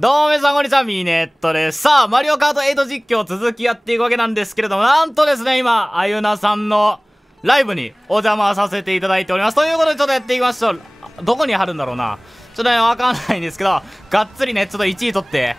どうも皆さんこんにちは、ミネットです。さあ、マリオカート8実況続きやっていくわけなんですけれども、なんとですね、今、あゆなさんのライブにお邪魔させていただいております。ということで、ちょっとやっていきましょう。どこに貼るんだろうな。ちょっとね、わかんないんですけど、がっつりね、ちょっと1位取って、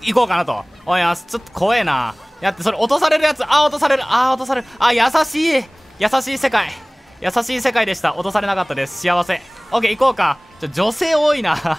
行こうかなと思います。ちょっと怖えな。やって、それ落とされるやつ、あ、落とされる、あ、落とされる。あ、優しい。優しい世界。優しい世界でした。落とされなかったです。幸せ。オッケー、行こうか。ちょ、女性多いな。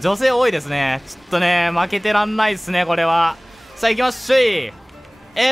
女性多いですね。ちょっとね、負けてらんないですね、これは。さあ、行きましょうえ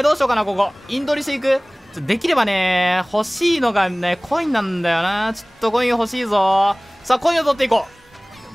ー、どうしようかな、ここ。インドリしていく？ちょできればね、欲しいのがね、コインなんだよな。ちょっとコイン欲しいぞ。さあ、コインを取っていこ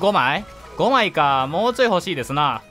う。5枚 ?5 枚か。もうちょい欲しいですな。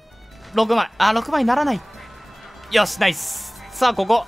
6枚。あ、6枚ならない。よし、ナイス。さあ、ここ。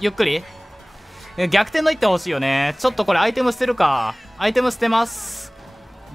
ゆっくり。逆転の一手欲しいよね。ちょっとこれアイテム捨てるか。アイテム捨てます。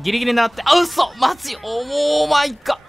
ギリギリ狙って。あ、嘘マジおーマイか。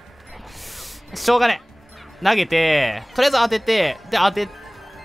しょうがね投げて、とりあえず当てて、で、当て、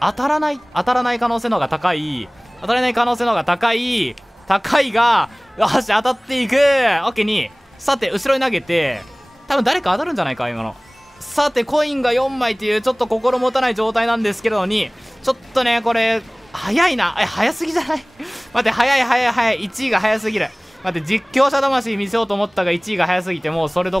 当たらない当たらない可能性の方が高い。当たらない可能性の方が高い。高いが、よし、当たっていく。オッケーに。さて、後ろに投げて、多分誰か当たるんじゃないか、今の。さて、コインが4枚っていう、ちょっと心もたない状態なんですけどに、ちょっとね、これ、早いな。え、早すぎじゃない？待って、早い早い早い。1位が早すぎる。待って、実況者魂見せようと思ったが1位が早すぎて、もうそれど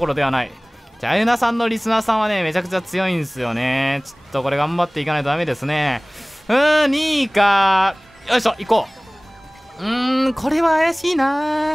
ころではない。じゃあ、ゆなさんのリスナーさんはね、めちゃくちゃ強いんですよね。ちょっとこれ頑張っていかないとダメですね。うーん、2位か。よいしょ、行こう。うーん、これは怪しいな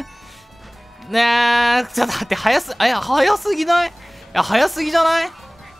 ねえ、ちょっと待って、早す、あ、いや、早すぎない？いや、早すぎじゃない？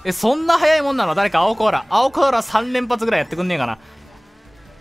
え、そんな早いもんなの？誰か青コーラ。青コーラ3連発ぐらいやってくんねえかな。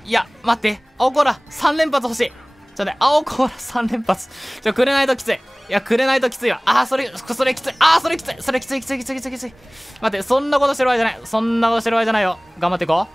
いや、待って。青コーラ3連発欲しい。ちょっとね、青コーラ3連発。ちょ、くれないときつい。いや、くれないときついわ。あー、それ、それきつい。あー、それきつい。それきつい、きつい、きつい、きつい、きつい。待って、そんなことしてる場合じゃない。そんなことしてる場合じゃないよ。頑張っていこ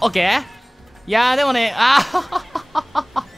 う。オッケー？いやー、でもね、あー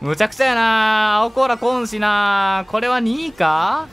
むちゃくちゃやな青コーラコンしなこれは2位か？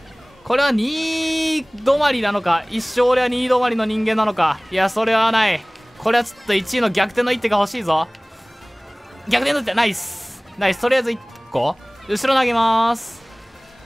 これは2位止まりなのか？一生俺は2位止まりの人間なのか？いや、それはない。これはちょっと1位の逆転の一手が欲しいぞ。逆転の一手、ナイス。ナイス。とりあえず1個。後ろ投げます。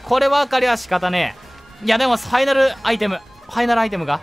こればかりは仕方ねえ。いやでもファイナルアイテム。ファイナルアイテムが。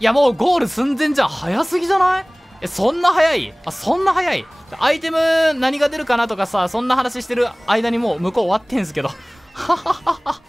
いやもうゴール寸前じゃん早すぎじゃない？えそんな早い？あそんな早い？アイテム何が出るかなとかさそんな話してる間にもう向こう終わってんすけど。はははは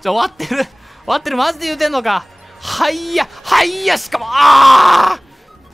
じゃ終わってる？終わってる？マジで言うてんのか？はいやはいやしかもああ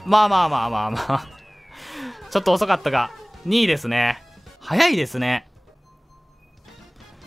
まあまあまあまあまあ。ちょっと遅かったが2位ですね。早いですね。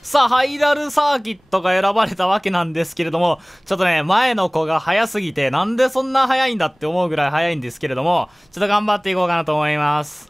さあ、ハイラルサーキットが選ばれたわけなんですけれども、ちょっとね、前の子が早すぎて、なんでそんな早いんだって思うぐらい早いんですけれども、ちょっと頑張っていこうかなと思います。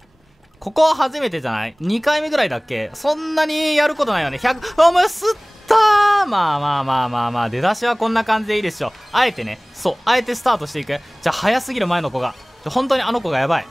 ここは初めてじゃない ?2 回目ぐらいだっけ？そんなにやることないよね。100、あ、むすったーまあまあまあまあまあ、出だしはこんな感じでいいでしょ。あえてね、そう、あえてスタートしていく。じゃあ、早すぎる前の子が。本当にあの子がやばい。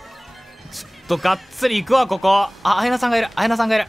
とがっつり行くわここ。ああやなさんがいるあやなさんがいる。あ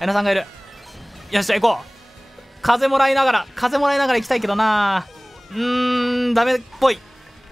やなさんがいる。よっしゃ行こう。風もらいながら風もらいながら行きたいけどな。うーんダメっぽい。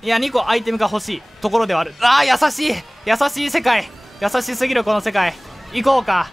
いや2個アイテムが欲しいところではある。あー優しい。優しい世界。優しすぎるこの世界。行こうか。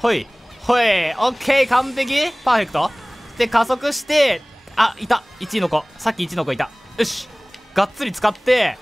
ほい。ほい。オッケー完璧。パーフェクト。で加速してあいた。1位の子。さっき1位の子いた。よし。がっつり使って。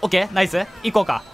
オッケーナイス。行こうか。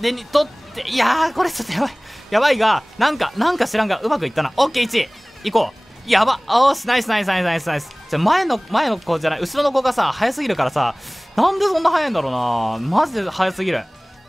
でに取っていやーこれちょっとやばい。やばいがなんかなんか知らんがうまくいったな。オッケー1位行こう。やば。おーしナイスナイスナイスナイスナイス。じゃ前の前の子じゃない。後ろの子がさ早すぎるからさなんでそんな早いんだろうな。マジで早すぎる。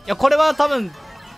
いやこれは多分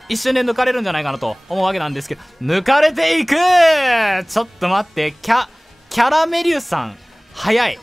一瞬で抜かれるんじゃないかなと思うわけなんですけど抜かれていくちょっと待って。キャキャラメリュさん。早い。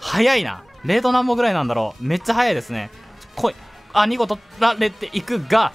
早いな。0度何歩ぐらいなんだろう。めっちゃ早いですね。来い。あ2個取られていくが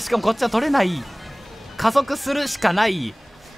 しかもこっちは取れない。加速するしかない。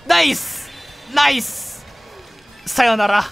ナイス!ナイス!さよなら。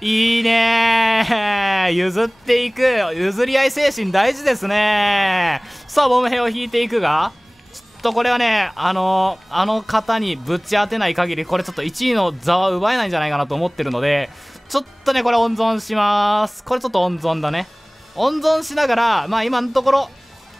いいね譲っていく。譲り合い精神大事ですねさあボム兵を引いていくが。ちょっとこれはねあのあの方にぶち当てない限りこれちょっと1位の座は奪えないんじゃないかなと思ってるのでちょっとねこれ温存します。これちょっと温存だね。温存しながらまあ今のところ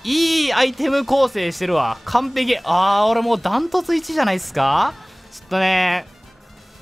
いいアイテム構成してるわ。完璧。あー俺もうダントツ1じゃないっすか？ちょっとね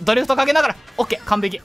ドリフトかけながら。オッケー完璧。ちょっ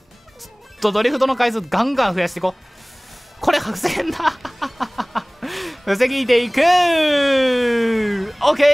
とドリフトの回数ガンガン増やしていこう。これ防げんな。防ぎていく。オッケ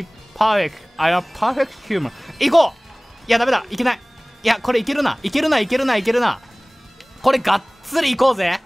ー。パーフェクト。I am perfect human 行こう。いやダメだ。いけない。いやこれいけるな。いけるないけるないけるな。これがっつりいこうぜ。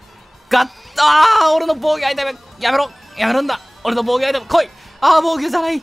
がっあー俺の防御アイテムやめろやめるんだ。俺の防御アイテム来い。ああ防御じゃない。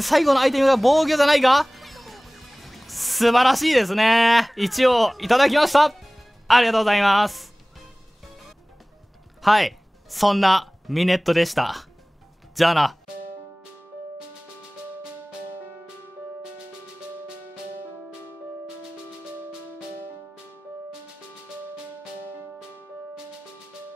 最後のアイテムが防御じゃないか素晴らしいですね。一応いただきました。ありがとうございます。はい。そんなミネットでした。じゃあな。